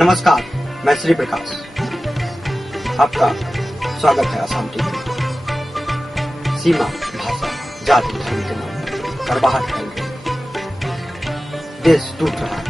नमस्कार, मैं श्री प्रकाश। आपका स्वागत है आसाम टीवी। सीमा भाषा, जाति, धर्म के नाम पर गई देश टूट रहा है,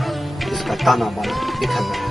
इसका ताना बाना बिखर रहा है।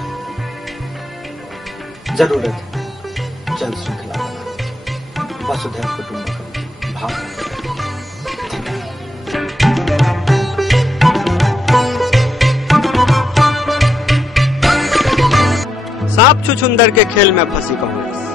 ज़रूरत है जन श्रृंखला बनाने की, वसुधैव भाव सांप छुछुंदर के खेल में फंसी कांग्रेस।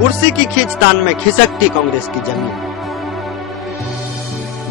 कुर्सी की खींचतान में खिसकती कांग्रेस की ज़मीन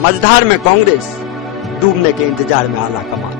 मझधार में कांग्रेस डूबने के इंतज़ार में आला कमान।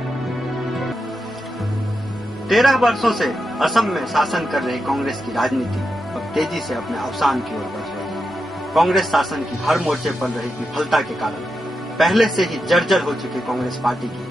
तेरह वर्षों से असम में शासन कर रही कांग्रेस की राजनीति अब तेज़ी से अपने अवसान की ओर बढ़ रही कांग्रेस शासन की हर मोर्चे पर रही विफलता के कारण पहले से ही जर्जर हो चुकी कांग्रेस पार्टी की,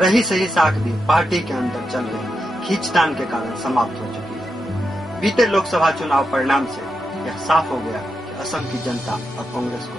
रही सही साख भी पार्टी के अंदर चल रही खींचतान के कारण समाप्त हो चुकी है। बीते लोकसभा चुनाव परिणाम से यह साफ़ हो गया कि असम की जनता अब कांग्रेस को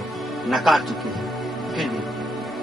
नकार चुकी है। फिर भी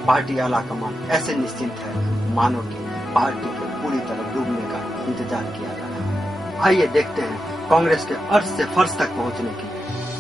पार्टी आला कमान ऐसे निश्चिंत है, मानो कि पार्टी के पूरी तरह डूबने का इंतज़ार किया जा रहा है। आइए देखते हैं कांग्रेस के अर्थ से फर्श तक पहुँचने की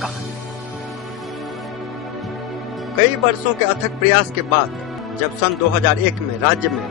कहानी। कई वर्षों के अथक प्रयास के बाद, जब सन 2001 में राज्य में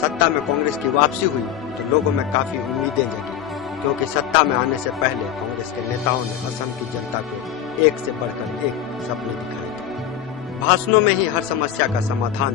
सत्ता में कांग्रेस की वापसी हुई तो लोगों में काफ़ी उम्मीदें जगी, क्योंकि सत्ता में आने से पहले कांग्रेस के नेताओं ने असम की जनता को एक से बढ़कर एक सपने दिखाए थे। भाषणों में ही हर समस्या का समाधान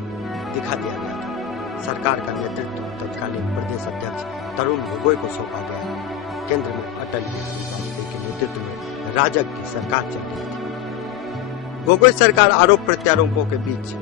दिखा दिया गया था। सरकार का नेतृत्व तत्कालीन प्रदेश अध्यक्ष तरुण गोगोई को सौंपा गया केंद्र में अटल बिहारी वाजपेयी के नेतृत्व में राजग की सरकार चल रही थी। गोगोई सरकार आरोप प्रत्यारोपों के बीच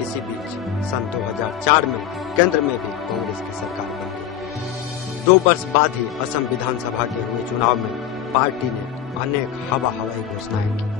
इसी बीच सन 2004 में केंद्र में भी कांग्रेस की सरकार बन गई। दो वर्ष बाद ही असम विधानसभा के हुए चुनाव में पार्टी ने अनेक हवा हवाई घोषणाएँ की।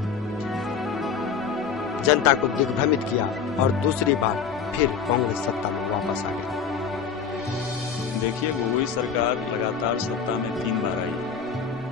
जनता को दिग्भ्रमित किया और दूसरी बार फिर कांग्रेस सत्ता में वापस आ गई। देखिए गोगोई सरकार लगातार सत्ता में तीन बार आई।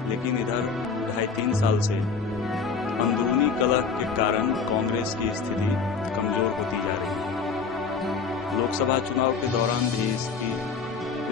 लेकिन इधर ढाई तीन साल से अंदरूनी कलह के कारण कांग्रेस की स्थिति कमज़ोर होती जा रही है। लोकसभा चुनाव के दौरान भी इसकी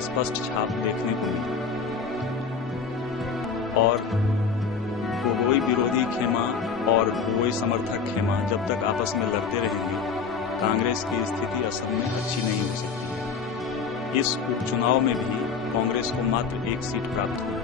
स्पष्ट छाप देखने को मिली। और गोगोई विरोधी खेमा और गोगोई समर्थक खेमा जब तक आपस में लड़ते रहेंगे, कांग्रेस की स्थिति असम में अच्छी नहीं हो सकती इस उपचुनाव में भी कांग्रेस को मात्र एक सीट प्राप्त हुई।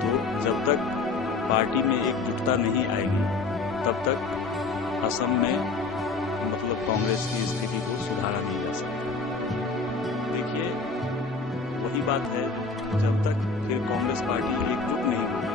तो जब तक पार्टी में एकजुटता नहीं आएगी, तब तक असम में कांग्रेस की स्थिति को सुधारा नहीं जा सकता। देखिए, वही बात है, जब तक फिर कांग्रेस पार्टी एकजुट नहीं होगी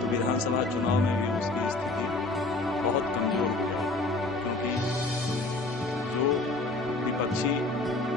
तो विधानसभा चुनाव में भी उसकी स्थिति बहुत कमज़ोर हो जाएगी, क्योंकि जो विपक्षी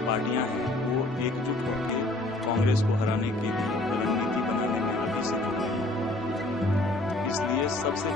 पार्टियाँ हैं, वो एकजुट होकर कांग्रेस को हराने के लिए रणनीति बनाने में अभी से जुट रही है। इसलिए सबसे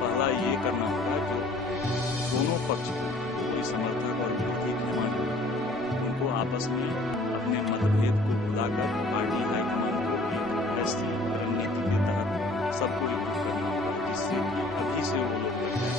पहला ये करना होगा जो दोनों पक्ष को कोई समर्थक और विरोधी खेमा उनको आपस में अपने मतभेद को भुलाकर पार्टी हाईकमान को एक ऐसी रणनीति के तहत सबको एकजुट करना होगा, जिससे कि अभी से वो लोग लग जाए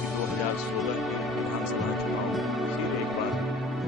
कि दो हज़ार सोलह के विधानसभा चुनाव में फिर एक बार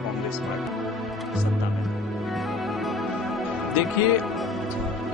कांग्रेस पार्टी सत्ता में देखिए,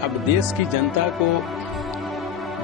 अब देश की जनता को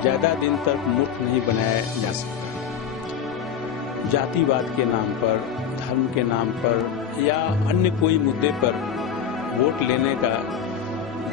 ज़्यादा दिन तक मूर्ख नहीं बनाया जा सकता। जातिवाद के नाम पर, धर्म के नाम पर, या अन्य कोई मुद्दे पर वोट लेने का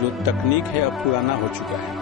जो तकनीक है अब पुराना हो चुका है।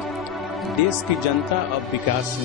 देश की जनता अब विकास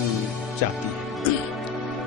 चाहती है।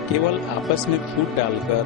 केवल आपस में फूट डालकर,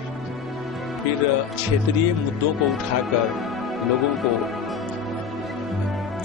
फिर क्षेत्रीय मुद्दों को उठाकर लोगों को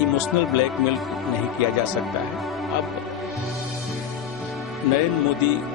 इमोशनल ब्लैकमेल नहीं किया जा सकता है। अब नरेंद्र मोदी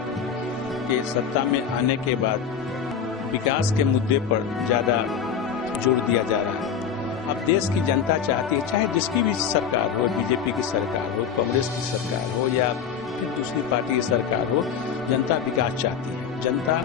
के सत्ता में आने के बाद विकास के मुद्दे पर ज़्यादा ज़ोर दिया जा रहा है। अब देश की जनता चाहती है, चाहे जिसकी भी सरकार हो, बीजेपी की सरकार हो, कांग्रेस की सरकार हो, या फिर दूसरी पार्टी की सरकार हो, जनता विकास चाहती है। जनता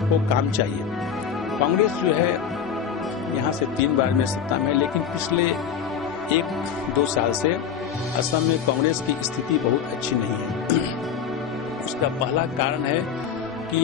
को काम चाहिए। कांग्रेस जो है, यहाँ से तीन बार में सत्ता में, लेकिन पिछले एक, दो साल से असम में कांग्रेस की स्थिति बहुत अच्छी नहीं है। उसका पहला कारण है कि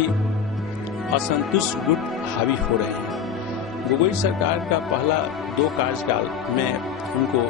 असंतुष्ट गुट हावी हो रहे हैं। गोगोई सरकार का पहला दो कार्यकाल में उनको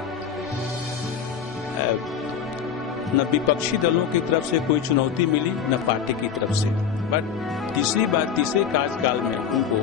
न विपक्षी दलों की तरफ़ से कोई चुनौती मिली, न पार्टी की तरफ़ से। बट तीसरी बात, तीसरे कार्यकाल में उनको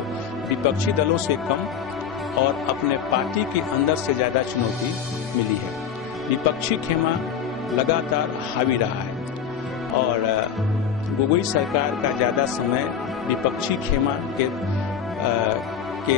विपक्षी दलों से कम और अपने पार्टी के अंदर से ज़्यादा चुनौती मिली है। विपक्षी खेमा लगातार हावी रहा है। और गोगोई सरकार का ज़्यादा समय विपक्षी खेमा के आ, के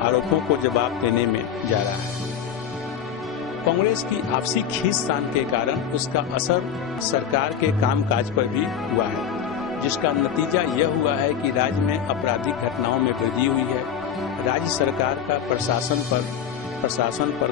आरोपों को जवाब देने में जा रहा है। कांग्रेस की आपसी खींचतान के कारण उसका असर सरकार के कामकाज पर भी हुआ है जिसका नतीजा यह हुआ है कि राज्य में आपराधिक घटनाओं में वृद्धि हुई है। राज्य सरकार का प्रशासन पर प्रशासन पर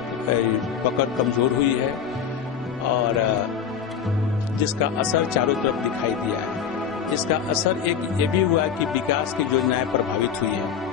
पकड़ कमज़ोर हुई है और जिसका असर चारों तरफ़ दिखाई दिया है। इसका असर एक ये भी हुआ कि विकास की योजनाएँ प्रभावित हुई है।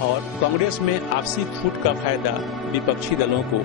और कांग्रेस में आपसी फूट का फ़ायदा विपक्षी दलों को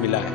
मिला है।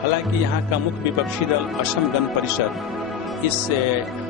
हालाँकि यहाँ का मुख्य विपक्षी दल असम गण परिषद इस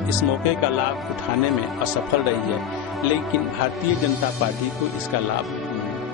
इस मौके का लाभ उठाने में असफल रही है, लेकिन भारतीय जनता पार्टी को इसका लाभ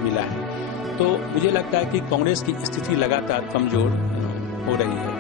मिला है। तो मुझे लगता है कि कांग्रेस की स्थिति लगातार कमज़ोर हो रही है।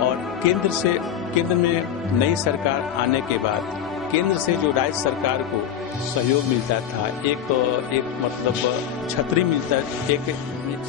और केंद्र से, केंद्र में नई सरकार आने के बाद केंद्र से जो राज्य सरकार को सहयोग मिलता था, एक एक मतलब छतरी मिलता, एक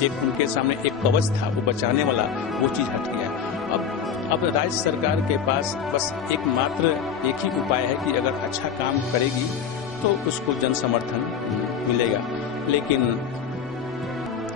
एक उनके सामने एक कवच था, वो बचाने वाला वो चीज़ हट गया। अब अब राज्य सरकार के पास बस एक मात्र एक ही उपाय है कि अगर अच्छा काम करेगी तो उसको जन समर्थन मिलेगा। लेकिन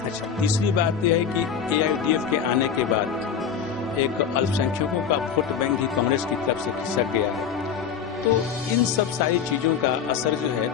अच्छा तीसरी बात यह है कि एआईडीएफ के आने के बाद एक अल्पसंख्यकों का वोट बैंक भी कांग्रेस की तरफ़ से खिसक गया है। तो इन सब सारी चीज़ों का असर जो है,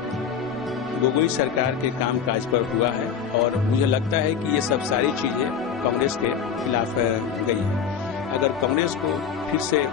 गोगोई सरकार के कामकाज पर हुआ है और मुझे लगता है कि ये सब सारी चीज़ें कांग्रेस के खिलाफ गई है। अगर कांग्रेस को फिर से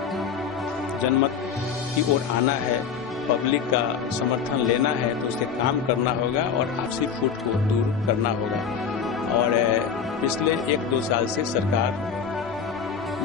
जनमत की ओर आना है, पब्लिक का समर्थन लेना है तो उसे काम करना होगा और आपसी फूट को दूर करना होगा। और पिछले एक दो साल से सरकार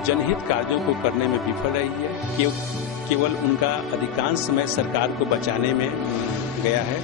जनहित कार्यों को करने में विफल रही है। कि केवल उनका अधिकांश समय सरकार को बचाने में गया है।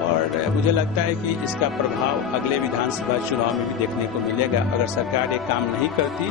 और मुझे लगता है कि इसका प्रभाव अगले विधानसभा चुनाव में भी देखने को मिलेगा। अगर सरकार ये काम नहीं करती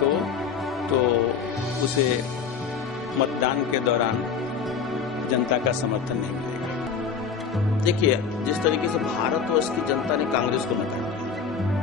तो तो उसे मतदान के दौरान जनता का समर्थन नहीं मिलेगा। देखिए, जिस तरीके से भारत और इसकी जनता ने कांग्रेस को नकार दिया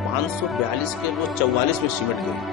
पाँच के वो चौवालीस में सिमट गए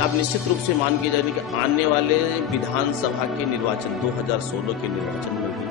आप निश्चित रूप से मान के जाए कि आने वाले विधानसभा के निर्वाचन 2016 के निर्वाचन में भी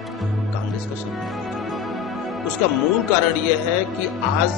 कांग्रेस का सरकार उसका मूल कारण यह है कि आज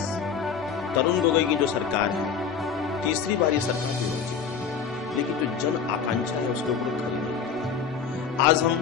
तरुण गोगोई की जो सरकार है, तीसरी बार ये सरकार भी हो लेकिन जो जन आकांक्षा है, उसके ऊपर खड़ी नहीं आज हम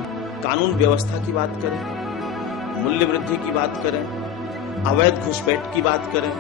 कानून व्यवस्था की बात करें, मूल्य वृद्धि की बात करें, अवैध घुसपैठ की बात करें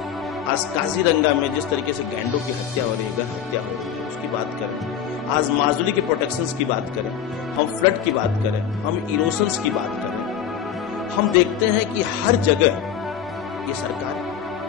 आज काजीरंगा में जिस तरीके से गैंडों की हत्या हो रही है हत्या हो रही है, उसकी बात करें। आज माजुली के प्रोटेक्शन की बात करें, हम फ्लड की बात करें, हम इरोशंस की बात करें। हम देखते हैं कि हर जगह ये सरकार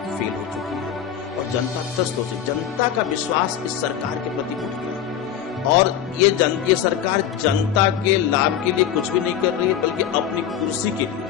फेल हो चुकी है और जनता त्रस्त हो चुकी जनता का विश्वास इस सरकार के प्रति उठ गया और ये जन, ये सरकार जनता के लाभ के लिए कुछ भी नहीं कर रही है, बल्कि अपनी कुर्सी के लिए।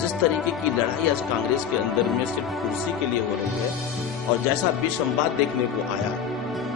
जिस तरीके की लड़ाई आज कांग्रेस के अंदर में सिर्फ़ कुर्सी के लिए हो रही है और जैसा विसंवाद देखने को आया,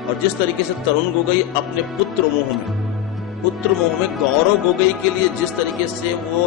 और जिस तरीके से तरुण गोगोई अपने पुत्र मोह में, पुत्र मोह में गौरव गोगोई के लिए जिस तरीके से वो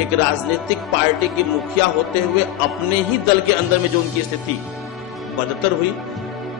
एक राजनीतिक पार्टी के मुखिया होते हुए अपने ही दल के अंदर में जो उनकी स्थिति बदतर हुई,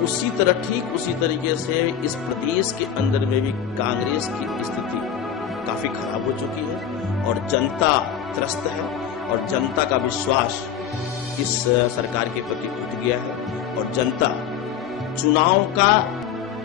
उसी तरह ठीक उसी तरीके से इस प्रदेश के अंदर में भी कांग्रेस की स्थिति काफ़ी खराब हो चुकी है और जनता त्रस्त है। और जनता का विश्वास इस सरकार के प्रति उठ गया है और जनता चुनाव का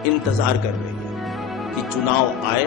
इंतज़ार कर रही है कि चुनाव आए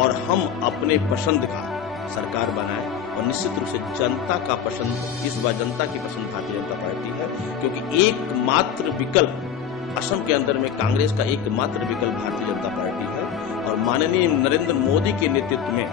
और हम अपने पसंद का सरकार बनाए और निश्चित रूप से जनता का पसंद, इस बार जनता की पसंद भारतीय जनता पार्टी है क्योंकि एकमात्र विकल्प असम के अंदर में कांग्रेस का एकमात्र विकल्प भारतीय जनता पार्टी है और माननीय नरेंद्र मोदी के नेतृत्व में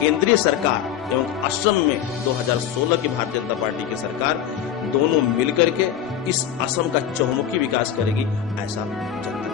केंद्रीय सरकार एवं असम में 2016 की भारतीय जनता पार्टी की सरकार दोनों मिलकर के इस असम का चौमुखी विकास करेगी ऐसा जनता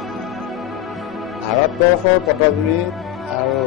ভাৰতবৰ্ষৰ পটভূমিত আৰু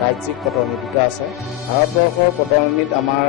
ৰাজ্যিক পটভূমি দুটা আছে ভাৰতবৰ্ষৰ পটভূমিত আমাৰ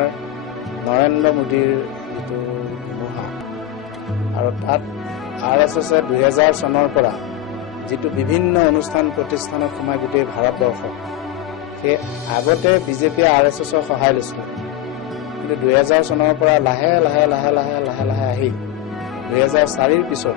নৰেন্দ্ৰ মোদীৰ যিটো ধুমুহা আৰু তাত আৰ এছ এছে দুহেজাৰ চনৰ পৰা যিটো বিভিন্ন অনুষ্ঠান প্ৰতিষ্ঠানত সোমাই গোটেই ভাৰতবৰ্ষ সেই আগতে বিজেপিয়ে আৰ এছ এছৰ সহায় লৈছিলে। কিন্তু দুহেজাৰ চনৰ পৰা লাহে লাহে লাহে লাহে লাহে লাহে আহি দুহেজাৰ চাৰিৰ পিছত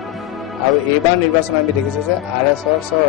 আৰু এইবাৰ নিৰ্বাচন আমি দেখিছোঁ যে আৰ এছ এছৰ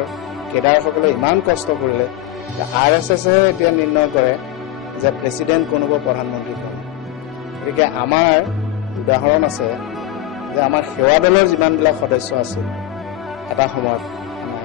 কেডাৰসকলে ইমান কষ্ট কৰিলে যে আৰ এছ এছেহে এতিয়া নিৰ্ণয় কৰে যে প্ৰেচিডেণ্ট কোন হ'ব প্ৰধানমন্ত্ৰী কোন। গতিকে আমাৰ উদাহৰণ আছে যে আমাৰ সেৱা দলৰ যিমানবিলাক সদস্য আছিল এটা সময়ত। মানে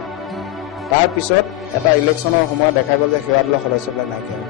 তাৰ পিছত এটা ইলেকশ্যনৰ সময়ত দেখা গ'ল যে সেৱা দলৰ সদস্যবিলাক নাইকিয়া হ'ল।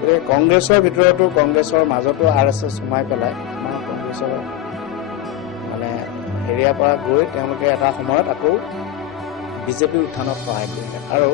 গতিকে কংগ্ৰেছৰ ভিতৰতো কংগ্ৰেছৰ মাজতো আৰ এছ এছ সোমাই পেলাই আমাৰ কংগ্ৰেছৰ মানে হেৰিয়াৰ পৰা গৈ তেওঁলোকে এটা সময়ত আকৌ বিজেপিৰ উত্থানত সহায় কৰিলে। আৰু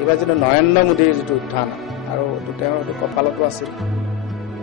এইবাৰ যিটো নৰেন্দ্ৰ মোদীৰ যিটো উত্থান আৰু তেওঁৰ এইটো কপালতো আছিল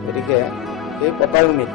গতিকে এই পটভূমিত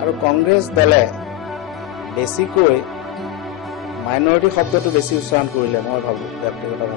আৰু কংগ্ৰেছ দলে বেছিকৈ মাইনৰিটি শব্দটো বেছি উচ্চাৰণ কৰিলে মই ভাবোঁ ব্যক্তিগতভাৱে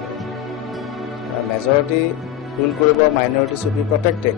মেজৰিটি ৰুল কৰিব মাইনৰিটি চুড বি প্ৰটেক্টেড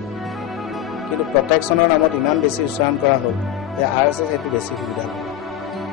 কিন্তু প্ৰটেকশ্যনৰ নামত ইমান বেছি উচ্চাৰণ কৰা হ'ল যে আৰ এছ এছ সেইটো বেছি সুবিধা হ'ল।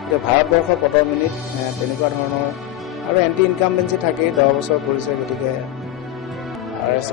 এতিয়া ভাৰতবৰ্ষৰ পটভূমিত এ, তেনেকুৱা ধৰণৰ আৰু এণ্টি ইনকামবেঞ্চি থাকেই দহ বছৰ কৰিছে গতিকে আৰ এছ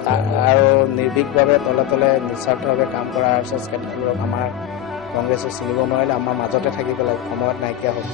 আৰু নিৰ্ভীকভাৱে তলে তলে নিস্বাৰ্থভাৱে কাম কৰা আৰ এছ এছ কেইটাবোৰক আমাৰ কংগ্ৰেছে চিনিব নোৱাৰিলে আমাৰ মাজতে থাকি পেলাই সময়ত নাইকিয়া হ'ল।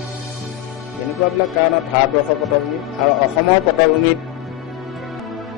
এনেকুৱাবিলাক কাৰণত ভাৰতবৰ্ষৰ পটভূমিত আৰু অসমৰ পটভূমিত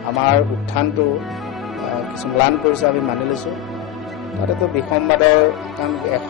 আমাৰ উত্থানটো কিছু ম্লান কৰিছে আমি মানি লৈছোঁ। তাতেতো বিষমবাদৰ কাৰণ এশ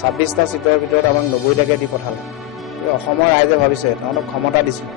ছাব্বিছটা চিটৰ ভিতৰত আমাক নব্বৈটাকে দি পঠালে। অসমৰ ৰাইজে ভাবিছে তহঁতক ক্ষমতা দিছোঁ।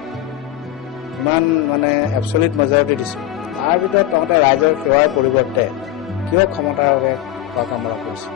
ইমান মানে এবচলিট মেজৰিটি দিছোঁ। তাৰ ভিতৰত তহঁতে ৰাইজৰ সেৱাৰ পৰিৱৰ্তে কিয় ক্ষমতাৰ বাবে খোৱা কামৰা কৰিছোঁ?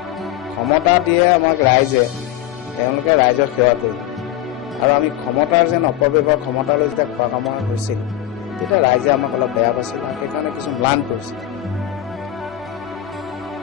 ক্ষমতা দিয়ে আমাক ৰাইজে তেওঁলোকে ৰাইজৰ সেৱা কৰিব। আৰু আমি ক্ষমতাৰ যেন অপব্যৱহাৰ ক্ষমতালৈ যেতিয়া খোৱা কামৰা হৈছিল তেতিয়া ৰাইজে আমাক অলপ বেয়া পাইছিল আৰু সেইকাৰণে কিছু ম্লান কৰিছিল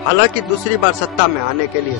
हालांकि दूसरी बार सत्ता में आने के लिए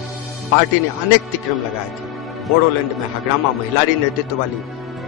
पार्टी ने अनेक तिक्रम लगाए थे बोडोलैंड में हग्रामा महिलारी नेतृत्व वाली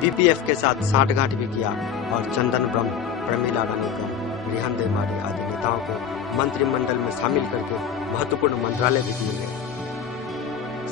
बीपीएफ के साथ साठगांठ भी किया और चंदन ब्रह्म प्रमीला रानी ब्रह्म रिहान देमारी आदि नेताओं को मंत्रिमंडल में शामिल करके महत्वपूर्ण मंत्रालय भी दिए गए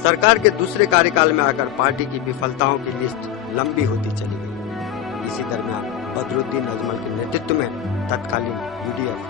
सरकार के दूसरे कार्यकाल में आकर पार्टी की विफलताओं की लिस्ट लंबी होती चली गई। इसी दरमियान बदरुद्दीन अजमल के नेतृत्व में तत्कालीन यूडीएफ,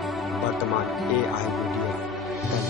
वर्तमान एआईयूडीएफ दल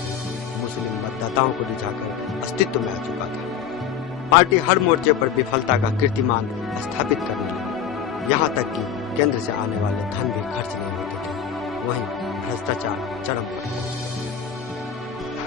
मुस्लिम मतदाताओं को रिझाकर अस्तित्व में आ चुका था। पार्टी हर मोर्चे पर विफलता का कीर्तिमान स्थापित करने लगी। यहाँ तक कि केंद्र से आने वाले धन भी खर्च नहीं होते थे। वहीं भ्रष्टाचार चरम पर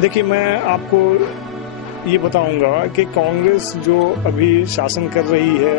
देखिए, मैं आपको ये बताऊँगा कि कांग्रेस जो अभी शासन कर रही है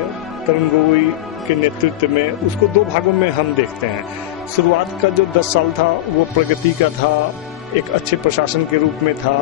तरुण गोगोई के नेतृत्व में, उसको दो भागों में हम देखते हैं। शुरुआत का जो 10 साल था, वो प्रगति का था, एक अच्छे प्रशासन के रूप में था,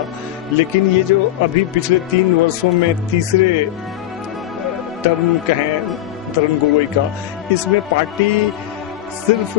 लेकिन ये जो अभी पिछले तीन वर्षों में तीसरे टर्म कहें तरुण गोगोई का, इसमें पार्टी सिर्फ़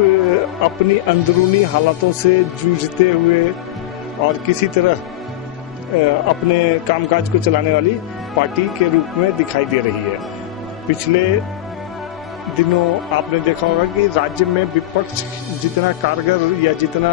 अपनी अंदरूनी हालातों से जूझते हुए और किसी तरह अपने कामकाज को चलाने वाली पार्टी के रूप में दिखाई दे रही है। पिछले दिनों आपने देखा होगा कि राज्य में विपक्ष जितना कारगर या जितना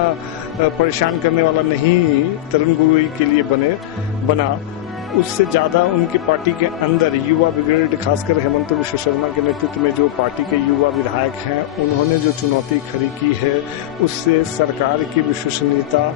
परेशान करने वाला नहीं तरुण गोगोई के लिए बने, बना, उससे ज़्यादा उनकी पार्टी के अंदर युवा ब्रिगेड, खासकर हेमंत विश्व शर्मा के नेतृत्व में जो पार्टी के युवा विधायक हैं, उन्होंने जो चुनौती खड़ी की है, उससे सरकार की विश्वसनीयता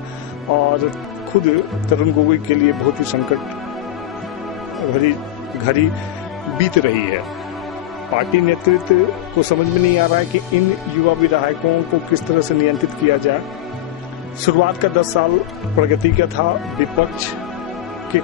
और खुद तरुण गोगोई के लिए बहुत ही संकट भरी घड़ी बीत रही है। पार्टी नेतृत्व को समझ में नहीं आ रहा है कि इन युवा विधायकों को किस तरह से नियंत्रित किया जाए। शुरुआत का 10 साल प्रगति का था, विपक्ष के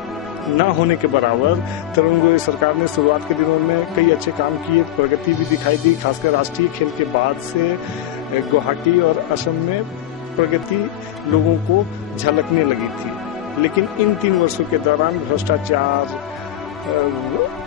न होने के बराबर तरुण गोगोई सरकार ने शुरुआत के दिनों में कई अच्छे काम किए, प्रगति भी दिखाई दी, खासकर राष्ट्रीय खेल के बाद से गुवाहाटी और असम में प्रगति लोगों को झलकने लगी थी। लेकिन इन तीन वर्षों के दौरान भ्रष्टाचार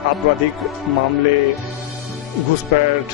आपराधिक मामले घुसपैठ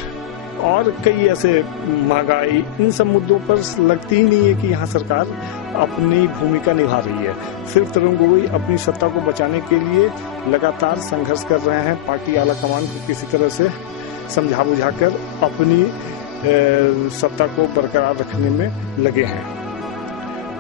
और कई ऐसे महँगाई इन सब मुद्दों पर लगती ही नहीं है कि यहाँ सरकार अपनी भूमिका निभा रही है। सिर्फ़ तरुण गोगोई अपनी सत्ता को बचाने के लिए लगातार संघर्ष कर रहे हैं। पार्टी आला कमान को किसी तरह से समझा बुझाकर अपनी अ, सत्ता को बरकरार रखने में लगे हैं।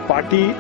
पार्टी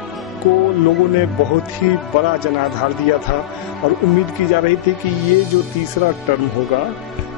को लोगों ने बहुत ही बड़ा जनाधार दिया था और उम्मीद की जा रही थी कि ये जो तीसरा टर्म होगा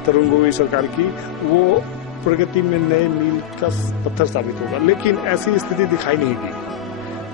तरुण गोगोई सरकार की, वो प्रगति में नए मील का पत्थर साबित होगा। लेकिन ऐसी स्थिति दिखाई नहीं दी।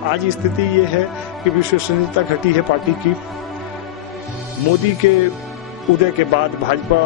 आज स्थिति ये है कि विश्वसनीयता घटी है पार्टी की। मोदी के उदय के बाद भाजपा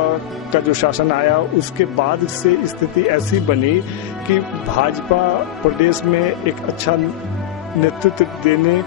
का जो शासन आया, उसके बाद से स्थिति ऐसी बनी कि भाजपा प्रदेश में एक अच्छा नेतृत्व देने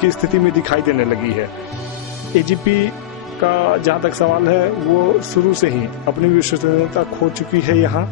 की स्थिति में दिखाई देने लगी है। एजीपी का जहाँ तक सवाल है, वो शुरू से ही अपनी विश्वसनीयता खो चुकी है यहाँ।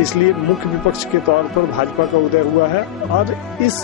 इसलिए मुख्य विपक्ष के तौर पर भाजपा का उदय हुआ है और इस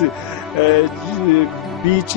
बीच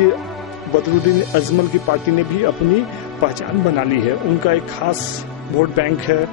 बदरुद्दीन अजमल की पार्टी ने भी अपनी पहचान बना ली है। उनका एक खास वोट बैंक है,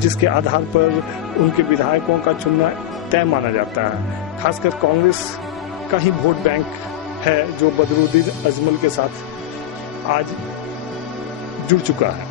जिसके आधार पर उनके विधायकों का चुनना तय माना जाता है। खासकर कांग्रेस का ही वोट बैंक है, जो बदरुद्दीन अजमल के साथ आज जुड़ चुका है।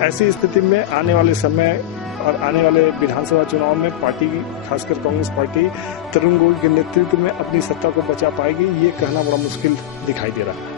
ऐसी स्थिति में आने वाले समय और आने वाले विधानसभा चुनाव में पार्टी, खासकर कांग्रेस पार्टी, तरुण गोगोई के नेतृत्व में अपनी सत्ता को बचा पाएगी, ये कहना बड़ा मुश्किल दिखाई दे रहा है।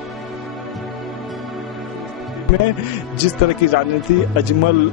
में जिस तरह की राजनीति अजमल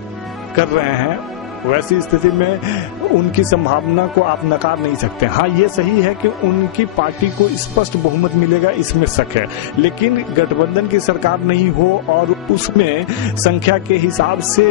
कर रहे हैं, वैसी स्थिति में उनकी संभावना को आप नकार नहीं सकते। हाँ ये सही है कि उनकी पार्टी को स्पष्ट बहुमत मिलेगा, इसमें शक है। लेकिन गठबंधन की सरकार नहीं हो और उसमें संख्या के हिसाब से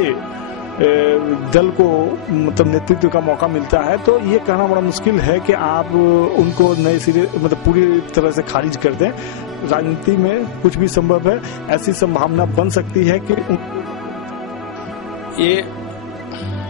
दल को मतलब नेतृत्व का मौका मिलता है तो ये कहना बड़ा मुश्किल है कि आप उनको नए सिरे मतलब पूरी तरह से खारिज कर दें। राजनीति में कुछ भी संभव है, ऐसी संभावना बन सकती है कि ये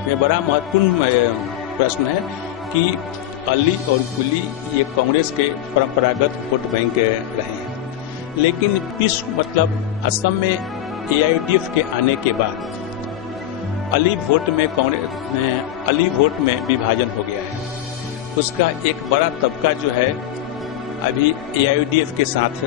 ये बड़ा महत्वपूर्ण प्रश्न है कि अली और गुली ये कांग्रेस के परंपरागत वोट बैंक रहे हैं। लेकिन इस मतलब असम में एआईडीएफ के आने के बाद अली वोट में अली वोट में विभाजन हो गया है। उसका एक बड़ा तबका जो है, अभी एआईडीएफ के साथ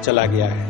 चला गया है।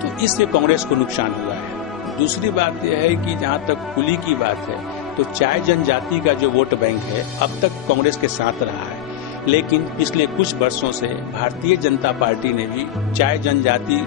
तो इससे कांग्रेस को नुकसान हुआ है। दूसरी बात यह है कि जहाँ तक कुली की बात है तो चाय जनजाति का जो वोट बैंक है, अब तक कांग्रेस के साथ रहा है। लेकिन पिछले कुछ वर्षों से भारतीय जनता पार्टी ने भी चाय जनजाति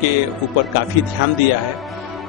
के ऊपर काफ़ी ध्यान दिया है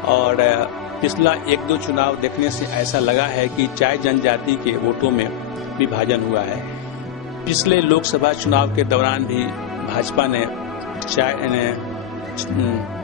और पिछला एक दो चुनाव देखने से ऐसा लगा है कि चाय जनजाति के वोटों में विभाजन हुआ है। पिछले लोकसभा चुनाव के दौरान भी भाजपा ने चाय ने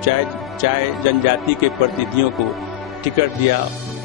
चाय चाय जनजाति के प्रतिनिधियों को टिकट दिया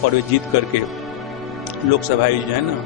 और वे जीत करके लोकसभा जो है ना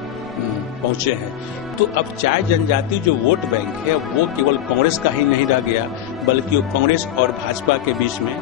पहुँचे हैं। तो अब चाय जनजाति जो वोट बैंक है, वो केवल कांग्रेस का ही नहीं रह गया, बल्कि वो कांग्रेस और भाजपा के बीच में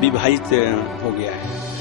विभाजित हो गया है।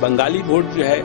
बंगाली वोट जो है,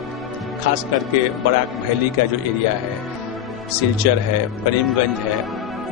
खास करके बराक वैली का जो एरिया है, सिलचर है, करीमगंज है,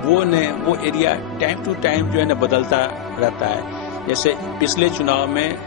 वो ने, वो एरिया टाइम टू टाइम जो है ना बदलता रहता है। जैसे पिछले चुनाव में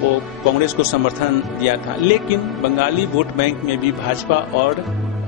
वो कांग्रेस को समर्थन दिया था, लेकिन बंगाली वोट बैंक में भी भाजपा और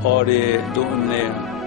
और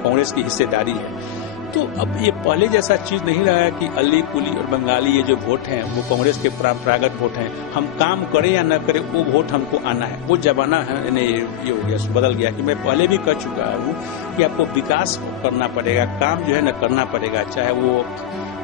कांग्रेस की हिस्सेदारी है। तो अब ये पहले जैसा चीज़ नहीं रहा है कि अली कुली और बंगाली ये जो वोट हैं, वो कांग्रेस के परंपरागत वोट हैं। हम काम करें या न करें, वो वोट हमको आना है। वो जमाना है ये हो गया बदल गया कि मैं पहले भी कर चुका हूँ कि आपको विकास करना पड़ेगा, काम जो है न करना पड़ेगा, चाहे वो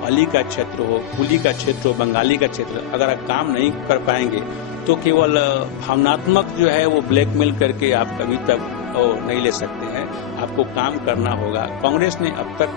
अली का क्षेत्र हो कुली का क्षेत्र हो, बंगाली का क्षेत्र अगर आप काम नहीं कर पाएँगे तो केवल भावनात्मक जो है वो ब्लैकमेल करके आप कभी तक नहीं ले सकते हैं। आपको काम करना होगा। कांग्रेस ने अब तक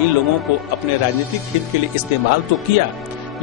इन लोगों को अपने राजनीतिक हित के लिए इस्तेमाल तो किया,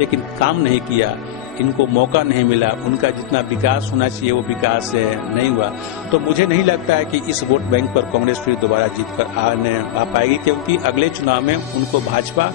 लेकिन काम नहीं किया। इनको मौका नहीं मिला। उनका जितना विकास होना चाहिए, वो विकास नहीं हुआ। तो मुझे नहीं लगता है कि इस वोट बैंक पर कांग्रेस फिर दोबारा जीत कर आने आ पाएगी, क्योंकि अगले चुनाव में उनको भाजपा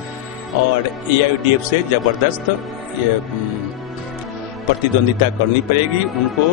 और एआईडीएफ से ज़बरदस्त प्रतिद्वंदिता करनी पड़ेगी, उनको,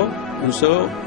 उनसे,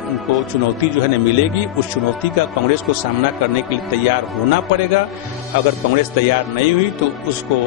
उनको चुनौती जो है न मिलेगी। उस चुनौती का कांग्रेस को सामना करने के लिए तैयार होना पड़ेगा। अगर कांग्रेस तैयार नहीं हुई तो उसको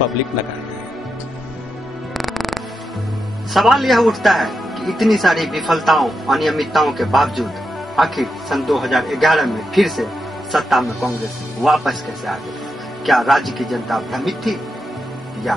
पब्लिक नकार देगी सवाल यह उठता है कि इतनी सारी विफलताओं, अनियमितताओं के बावजूद आखिर सन 2011 में फिर से सत्ता में कांग्रेस वापस कैसे आ गई? क्या राज्य की जनता भ्रमित थी या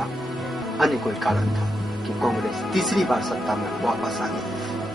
अन्य कोई कारण था? कांग्रेस तीसरी बार सत्ता में वापस आ गई।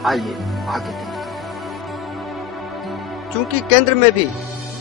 आइए, आगे देखते चूँकि केंद्र में भी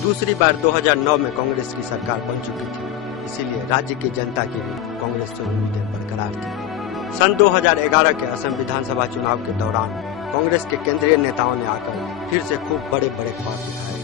दूसरी बार 2009 में कांग्रेस की सरकार बन चुकी थी, इसीलिए राज्य की जनता की भी कांग्रेस से उम्मीदें बरकरार थी। सन 2011 के असम विधानसभा चुनाव के दौरान कांग्रेस के केंद्रीय नेताओं ने आकर फिर से खूब बड़े बड़े ख्वाब दिखाए।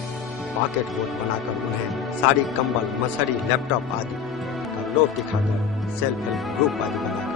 पॉकेट वोट बनाकर उन्हें साड़ी, कंबल मसरी लैपटॉप आदि का लोभ दिखाकर सेल्फ हेल्प ग्रुप आदि देकर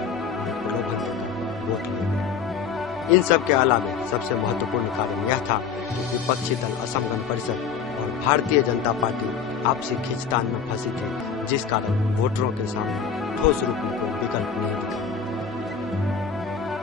वोट लिए इन सब के अलावे सबसे महत्वपूर्ण कारण यह था कि विपक्षी दल असम गण परिषद और भारतीय जनता पार्टी आपसी खींचतान में फंसी थी, जिस कारण वोटरों के सामने ठोस रूप में कोई विकल्प नहीं दिखा,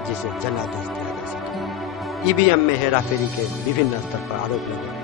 जिसे जनादेश दिया जा सके। ईवीएम में हेराफेरी के विभिन्न स्तर पर आरोप लगे।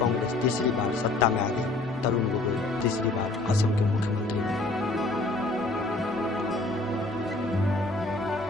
कांग्रेस तीसरी बार सत्ता में आ गई, तरुण गोगोई तीसरी बार असम के मुख्यमंत्री।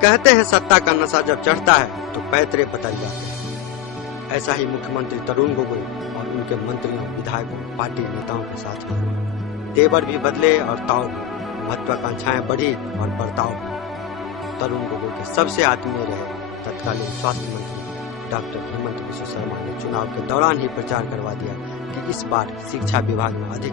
कहते हैं, सत्ता का नशा जब चढ़ता है तो पैतरे बताई जाते हैं। ऐसा ही मुख्यमंत्री तरुण गोगोई और उनके मंत्रियों, विधायकों, पार्टी नेताओं के साथ हुआ तेवर भी बदले और ताव भी। महत्वाकांक्षाएँ बढ़ी और बर्ताव भी। तरुण गोगोई के सबसे आत्मीय रहे तत्कालीन स्वास्थ्य मंत्री डॉक्टर हेमंत बिश्व शर्मा ने चुनाव के दौरान ही प्रचार करवा दिया कि इस बार शिक्षा विभाग में अधिक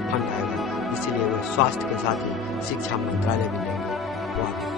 फंड आएगा, इसीलिए वे स्वास्थ्य के साथ ही शिक्षा मंत्रालय भी लेंगे। हुआ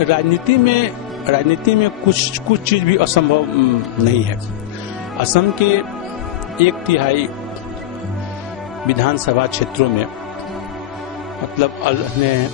राजनीति में राजनीति में कुछ कुछ चीज़ भी असंभव नहीं है। असम के एक तिहाई विधानसभा क्षेत्रों में मतलब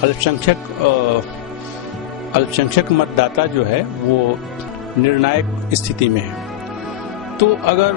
अल्पसंख्यक अल्पसंख्यक मतदाता जो है, वो निर्णायक स्थिति में है। तो अगर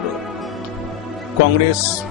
कांग्रेस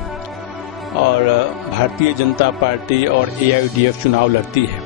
और भारतीय जनता पार्टी और एआईडीएफ चुनाव लड़ती है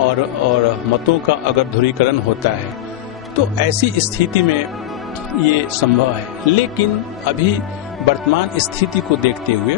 और और मतों का अगर ध्रुवीकरण होता है तो ऐसी स्थिति में ये संभव है। लेकिन अभी वर्तमान स्थिति को देखते हुए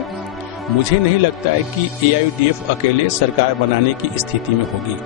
मुझे नहीं लगता है कि एआईडीएफ अकेले सरकार बनाने की स्थिति में होगी।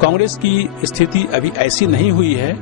कांग्रेस की स्थिति अभी ऐसी नहीं हुई है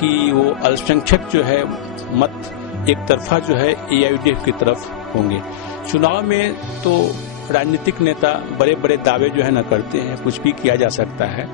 कि वो अल्पसंख्यक जो है, मत एक तरफा जो है एआईडीएफ की तरफ़ होंगे। चुनाव में तो राजनीतिक नेता बड़े बड़े दावे जो है ना करते हैं, कुछ भी किया जा सकता है।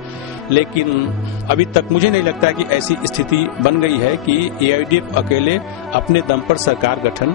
लेकिन अभी तक मुझे नहीं लगता कि ऐसी स्थिति बन गई है कि एआईडीएफ अकेले अपने दम पर सरकार गठन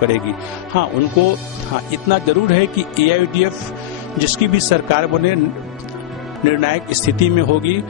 करेगी। हाँ उनको हाँ इतना ज़रूर है कि एआईडीएफ जिसकी भी सरकार बने, निर्णायक स्थिति में होगी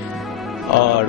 और,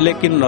लेकिन,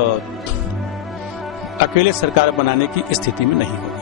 अकेले सरकार बनाने की स्थिति में नहीं होगी।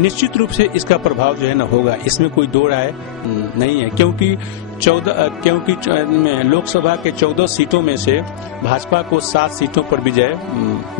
निश्चित रूप से इसका प्रभाव जो है ना होगा। इसमें कोई दो राय नहीं है, क्योंकि चौदह क्योंकि लोकसभा के चौदह सीटों में से भाजपा को सात सीटों पर विजय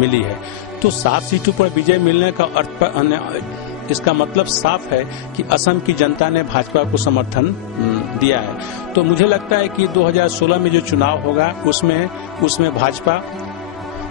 मिली है। तो सात सीटों पर विजय मिलने का अर्थ इसका मतलब साफ़ है कि असम की जनता ने भाजपा को समर्थन दिया है। तो मुझे लगता है कि 2016 में जो चुनाव होगा, उसमें उसमें भाजपा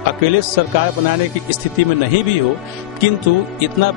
अकेले सरकार बनाने की स्थिति में नहीं भी हो, किंतु इतना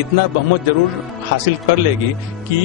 इतना बहुमत ज़रूर हासिल कर लेगी कि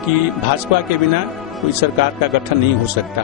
कि भाजपा के बिना कोई सरकार का गठन नहीं हो सकता।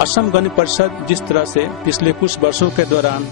असम गण परिषद जिस तरह से पिछले कुछ वर्षों के दौरान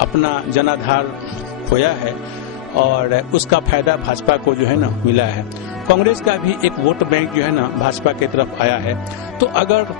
अपना जनाधार खोया है और उसका फ़ायदा भाजपा को जो है ना मिला है। कांग्रेस का भी एक वोट बैंक जो है ना भाजपा की तरफ़ आया है। तो अगर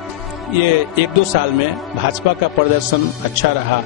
ये एक दो साल में भाजपा का प्रदर्शन अच्छा रहा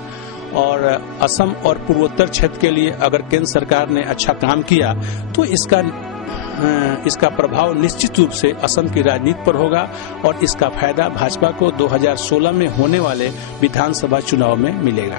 और असम और पूर्वोत्तर क्षेत्र के लिए अगर केंद्र सरकार ने अच्छा काम किया तो इसका इसका प्रभाव निश्चित रूप से असम की राजनीति पर होगा और इसका फ़ायदा भाजपा को 2016 में होने वाले विधानसभा चुनाव में मिलेगा।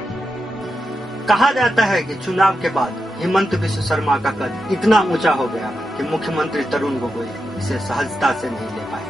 कहा जाता है कि चुनाव के बाद हेमंत विश्व शर्मा का कद इतना ऊँचा हो गया कि मुख्यमंत्री तरुण गोगोई इसे सहजता से नहीं ले पाए।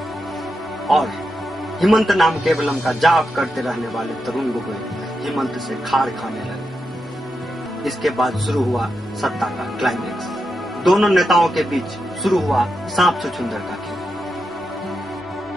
और हेमंत नाम केवलम का जाप करते रहने वाले तरुण गोगोई हेमंत से खार खाने लगे। इसके बाद शुरू हुआ सत्ता का क्लाइमेक्स दोनों नेताओं के बीच शुरू हुआ सांप छुछुंदर का खेल।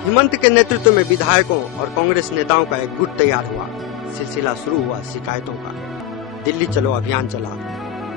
हेमंत के नेतृत्व में विधायकों और कांग्रेस नेताओं का एक गुट तैयार हुआ। सिलसिला शुरू हुआ शिकायतों का। दिल्ली चलो अभियान चला।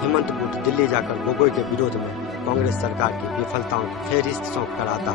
हेमंत गुट दिल्ली जाकर गोगोई के विरोध में कांग्रेस सरकार की विफलताओं की फेरिस्त सौंप कराता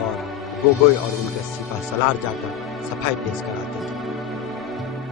और गोगोई और उनके सिपा सलार जाकर सफ़ाई पेश कराते थे।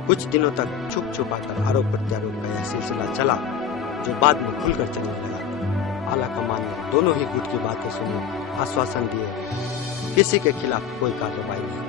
कुछ दिनों तक छुप छुपा कर आरोप प्रत्यारोप का यह सिलसिला चला जो बाद में खुलकर चलने लगा। आला कमान ने दोनों ही गुट की बातें सुनी आश्वासन दिए किसी के खिलाफ कोई कार्रवाई नहीं की।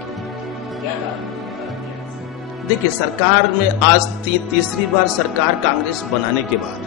देखिए सरकार में आज ती, तीसरी बार सरकार कांग्रेस बनाने के बाद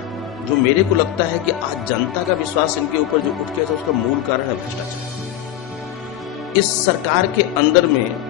जो मेरे को लगता है कि आज जनता का विश्वास इनके ऊपर जो उठ गया था उसका मूल कारण है भ्रष्टाचार। इस सरकार के अंदर में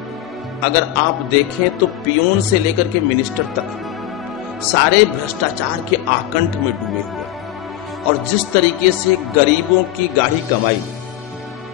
अगर आप देखें तो पियोन से लेकर के मिनिस्टर तक सारे भ्रष्टाचार के आकंठ में डूबे हुए और जिस तरीके से गरीबों की गाढ़ी कमाई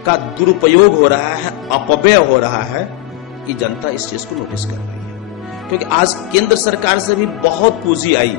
का दुरुपयोग हो रहा है, अपव्यय हो रहा है कि जनता इस चीज़ को नोटिस कर रही है। क्योंकि आज केंद्र सरकार से भी बहुत पूंजी आई,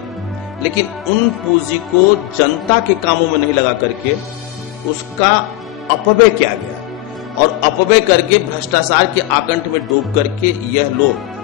लेकिन उन पूंजी को जनता के कामों में नहीं लगा करके उसका अपव्यय किया गया। और अपव्यय करके भ्रष्टाचार के आकंठ में डूब करके यह लोग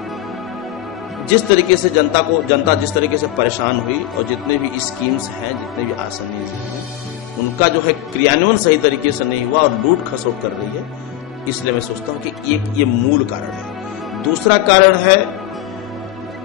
जिस तरीके से जनता को, जनता जिस तरीके से परेशान हुई और जितने भी स्कीम्स हैं, जितने भी आसानी हैं, उनका जो है क्रियान्वयन सही तरीके से नहीं हुआ और लूट खसोट कर रही है, इसलिए मैं सोचता हूँ कि एक ये मूल कारण है। दूसरा कारण है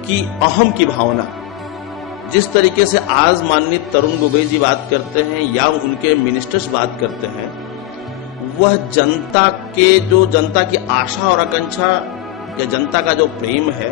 कि अहम की भावना। जिस तरीके से आज माननीय तरुण गोगोई जी बात करते हैं या उनके मिनिस्टर्स बात करते हैं वह जनता के जो जनता की आशा और आकांक्षा या जनता का जो प्रेम है,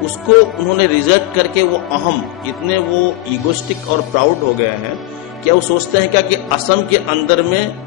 उसको उन्होंने रिजेक्ट करके वो अहम, इतने वो इगोस्टिक और प्राउड हो गए हैं क्या वो सोचते हैं क्या कि असम के अंदर में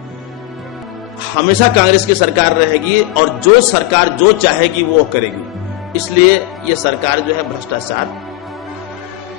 हमेशा कांग्रेस की सरकार रहेगी और जो सरकार जो चाहेगी वो करेगी। इसलिए ये सरकार जो है भ्रष्टाचार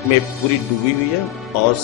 में पूरी डूबी हुई है और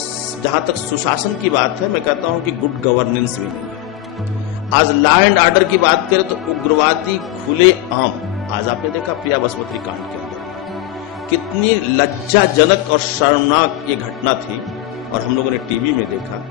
जहाँ तक सुशासन की बात है, मैं कहता हूँ कि गुड गवर्नेंस भी नहीं है। आज लॉ एंड ऑर्डर की बात करें तो उग्रवादी खुले आम। आज आपने देखा प्रिया बसमती कांड के अंदर। कितनी लज्जाजनक और शर्मनाक ये घटना थी और हम लोगों ने टीवी में देखा।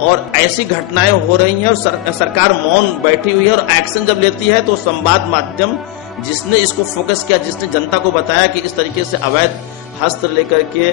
और ऐसी घटनाएँ हो रही हैं और सर, सरकार मौन बैठी हुई है और एक्शन जब लेती है तो संवाद माध्यम जिसने इसको फोकस किया जिसने जनता को बताया कि इस तरीके से अवैध हस्त्र लेकर के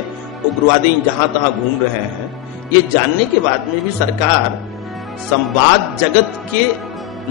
उग्रवादी जहाँ तहां घूम रहे हैं ये जानने के बाद में भी सरकार संवाद जगत के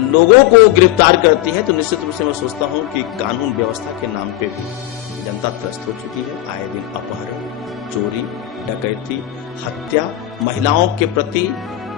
लोगों को गिरफ़्तार करती है तो निश्चित रूप से मैं सोचता हूँ कि कानून व्यवस्था के नाम पे भी जनता त्रस्त हो चुकी है। आए दिन अपहरण चोरी डकैती हत्या महिलाओं के प्रति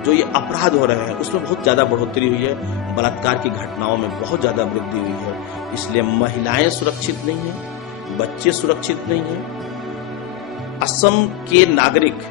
जो ये अपराध हो रहे हैं उसमें बहुत ज़्यादा बढ़ोतरी हुई है। बलात्कार की घटनाओं में बहुत ज़्यादा वृद्धि हुई है। इसलिए महिलाएँ सुरक्षित नहीं है बच्चे सुरक्षित नहीं है। असम के नागरिक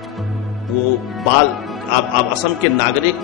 वो बाल आप, आप असम के नागरिक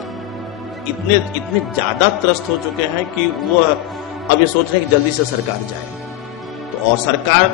इतने इतने ज्यादा त्रस्त हो चुके हैं कि वो अब ये सोच रहे हैं कि जल्दी से सरकार जाए तो और सरकार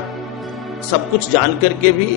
सब कुछ जान करके भी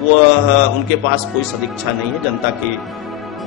वो उनके पास कोई सदिच्छा नहीं है जनता के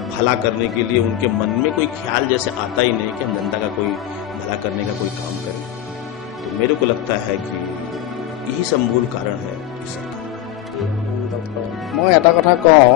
भला करने के लिए उनके मन में कोई ख्याल जैसे आता ही नहीं कि हम जनता का कोई भला करने का कोई काम करें तो मेरे को लगता है कि यही सब मूल कारण है মই এটা কথা কওঁ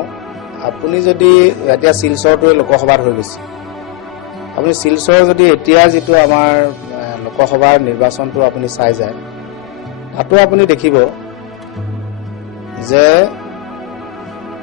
আপুনি যদি এতিয়া শিলচৰটোৱে লোকসভাত হৈ গৈছে আপুনি শিলচৰ যদি এতিয়া যিটো আমাৰ লোকসভাৰ নিৰ্বাচনটো আপুনি চাই যায় তাতো আপুনি দেখিব যে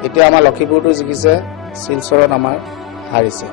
এতিয়া আমাৰ লখিমপুৰটো জিকিছে শিলচৰত আমাৰ হাৰিছে।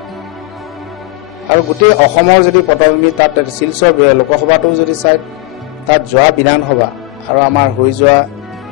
আৰু গোটেই অসমৰ যদি পটভূমি তাত শিলচৰ লোকসভাটো যদি চাই তাত যোৱা বিধানসভা আৰু আমাৰ হৈ যোৱা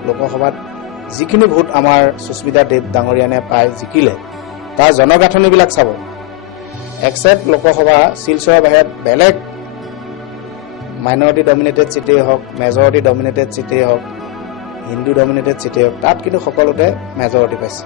লোকসভাত যিখিনি ভোট আমাৰ সুস্মিতা দেৱ ডাঙৰীয়ানে পাই জিকিলে তাৰ জনগাঁথনিবিলাক চাব। একচেপ্ট লোকসভা শিলচৰৰ বাহিৰত বেলেগ মাইনৰিটি ডমিনেটেড চিটেই হওক মেজৰিটি ডমিনেটেড চিটেই হওক হিন্দু ডমিনেটেড চিটেই হওক তাত কিন্তু সকলোতে মেজৰিটি পাইছে।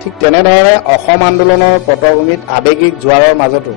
ঠিক তেনেধৰণে অসম আন্দোলনৰ পটভূমিত আৱেগিক জোৱাৰৰ মাজতো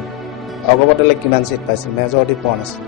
অগবতলে কিমান চিট পাইছিল মেজৰিটি পোৱা নাছিল।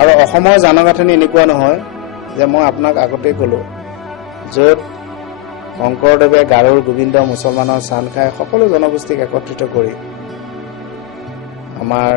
আৰু অসমৰ জনগাঁথনি এনেকুৱা নহয় যে মই আপোনাক আগতেই ক'লো য'ত শংকৰদেৱে গাৰোৰ গোবিন্দ মুছলমানৰ চান খাই সকলো জনগোষ্ঠীক একত্ৰিত কৰি আমাৰ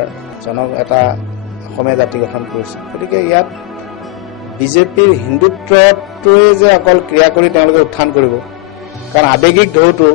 জন এটা অসমীয়া জাতি গঠন কৰিছে। গতিকে ইয়াত বিজেপিৰ হিন্দুত্বটোৱে যে অকল ক্ৰিয়া কৰি তেওঁলোকে উত্থান কৰিব কাৰণ আৱেগিক ঢৌটো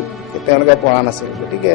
তেওঁলোকে পৰা নাছিল। গতিকে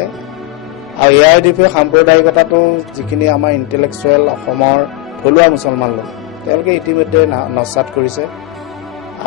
আৰু এ আই ডি পি সাম্প্ৰদায়িকতাটো যিখিনি আমাৰ ইণ্টেলেকচুৱেল অসমৰ থলুৱা মুছলমান লোক তেওঁলোকে ইতিমধ্যে নচাত কৰিছে।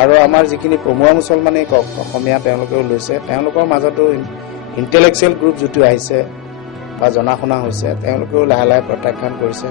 আৰু আমাৰ যিখিনি প্ৰমুৱা মুছলমানেই কওক অসমীয়া তেওঁলোকেও লৈছে। তেওঁলোকৰ মাজতো ইণ্টেলেকচুৱেল গ্ৰুপ যিটো আহিছে বা জনা শুনা হৈছে তেওঁলোকেও লাহে লাহে প্ৰত্যাখ্যান কৰিছে।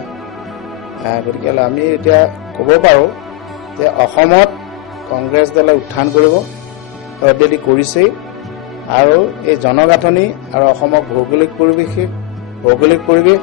গতিকে আমি এতিয়া ক'ব পাৰোঁ যে অসমত কংগ্ৰেছ দলে উত্থান কৰিব অলৰেডি কৰিছেই। আৰু এই জনগাঁথনি আৰু অসমৰ ভৌগোলিক পৰিৱেশ ভৌগোলিক পৰিৱেশ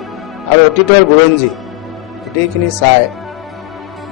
আৰু অতীতৰ বুৰঞ্জী গোটেইখিনি চাই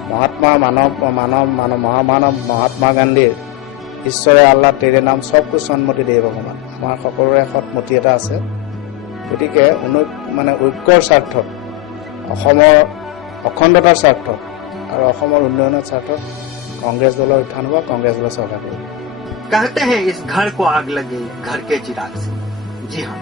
মহাত্মা মানৱ মানৱ মানৱ মহামানৱ মহাত্মা গান্ধীৰ ঈশ্বৰে আল্লাহ তেৰে নাম চবকো সন্মতি দিয়ে ভগৱান আমাৰ সকলোৰে সৎমতি এটা আছে গতিকে অনু মানে ঐক্যৰ স্বাৰ্থত অসমৰ অখণ্ডতাৰ স্বাৰ্থত আৰু অসমৰ উন্নয়নৰ স্বাৰ্থত কংগ্ৰেছ দলৰ উত্থান হ'ব কংগ্ৰেছ দলৰ চৰকাৰ কৰিব कहते हैं इस घर को आग लगे घर के चिराग से जी हाँ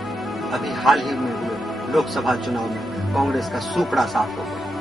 अभी हाल ही में हुए लोकसभा चुनाव में कांग्रेस का सुपड़ा साफ हो गया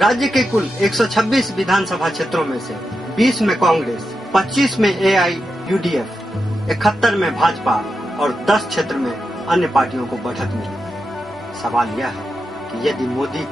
राज्य के कुल 126 विधानसभा क्षेत्रों में से 20 में कांग्रेस 25 में एआईयूडीएफ इकहत्तर में भाजपा और 10 क्षेत्र में अन्य पार्टियों को बढ़त मिली। सवाल यह है कि यदि मोदी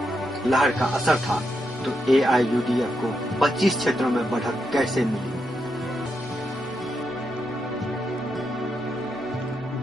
लहर का असर था तो A I U D F को 25 क्षेत्रों में बढ़त कैसे मिली?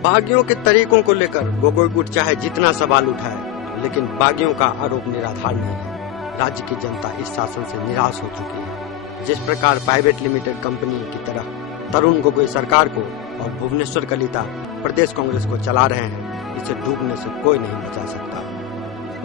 बागियों के तरीकों को लेकर गोगोई गुट चाहे जितना सवाल उठाए, लेकिन बागियों का आरोप निराधार नहीं है। राज्य की जनता इस शासन से निराश हो चुकी है। जिस प्रकार प्राइवेट लिमिटेड कंपनी की तरह तरुण गोगोई सरकार को और भुवनेश्वर कलिता प्रदेश कांग्रेस को चला रहे हैं, इसे डूबने से कोई नहीं बचा सकता।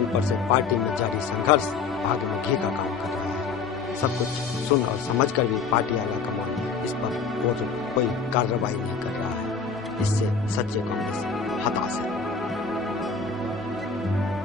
ऊपर से पार्टी में जारी संघर्ष भाग में घी का काम कर रहा है। सब कुछ सुन और समझ कर भी पार्टी आला कमान इस पर कोई कार्रवाई नहीं कर रहा है। इससे सच्चे कांग्रेस हताश है।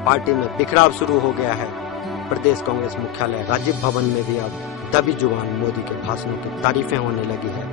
पार्टी में बिखराव शुरू हो गया है। प्रदेश कांग्रेस मुख्यालय राजीव भवन में भी अब दबी ज़ुबान मोदी के भाषणों की तारीफें होने लगी है।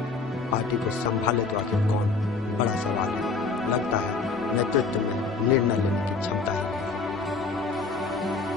पार्टी को संभाले तो आखिर कौन? बड़ा सवाल है। लगता है नेतृत्व में निर्णय लेने की क्षमता ही।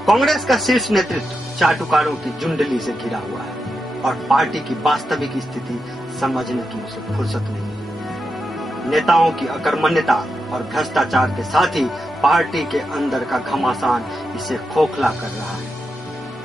कांग्रेस का शीर्ष नेतृत्व चाटुकारों की जुंडली से घिरा हुआ है और पार्टी की वास्तविक स्थिति समझने की उसे फुर्सत नहीं है। नेताओं की अकर्मण्यता और भ्रष्टाचार के साथ ही पार्टी के अंदर का घमासान इसे खोखला कर रहा है।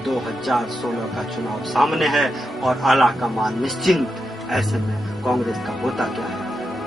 2016 का चुनाव सामने है और आला कमान निश्चिंत ऐसे में कांग्रेस का होता क्या है?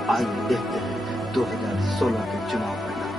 आइए देखते हैं 2016 के चुनाव परिणाम।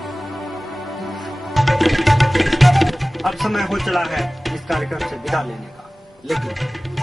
अब समय हो चला है इस कार्यक्रम से विदा लेने का। लेकिन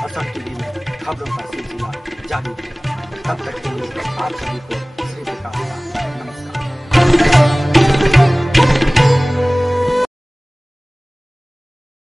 असम टीवी में खबरों का सिलसिला जारी रहेगा तब तक के लिए आप सभी को